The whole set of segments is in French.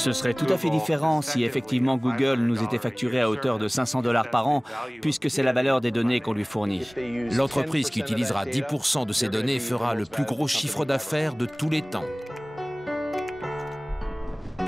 Ce serait tout à fait différent si effectivement Google nous était facturé à hauteur de 500 dollars par an, puisque c'est la valeur des données qu'on lui fournit. L'entreprise qui utilisera 10% de ces données fera le plus gros chiffre d'affaires de tous les temps.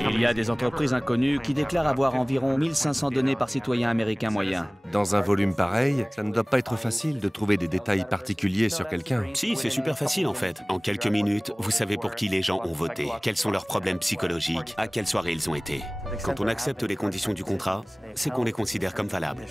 Il y a des entreprises inconnues qui déclarent avoir environ 1500 données par citoyen américain moyen. Dans un volume pareil, ça ne doit pas être facile de trouver des détails particuliers sur quelqu'un. Si, c'est super facile en fait. En quelques minutes, vous savez pour qui les gens ont voté, quels sont leurs problèmes psychologiques, à quelle soirée ils ont été. Quand on accepte les conditions du contrat, c'est qu'on les considère comme valables.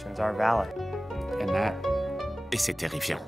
Et c'est terrifiant.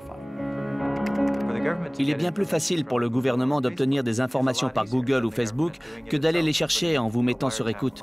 Il est bien plus facile pour le gouvernement d'obtenir des informations par Google ou Facebook que d'aller les chercher en vous mettant sur écoute.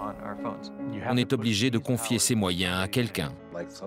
On est obligé de confier ses moyens à quelqu'un.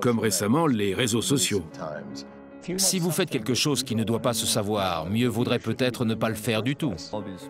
Comme récemment, les réseaux sociaux. Si vous faites quelque chose qui ne doit pas se savoir, mieux vaudrait peut-être ne pas le faire du tout.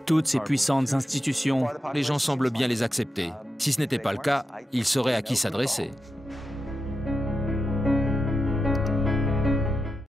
Toutes ces puissantes institutions, Les gens semblent bien les accepter. Si ce n'était pas le cas, ils sauraient à qui s'adresser.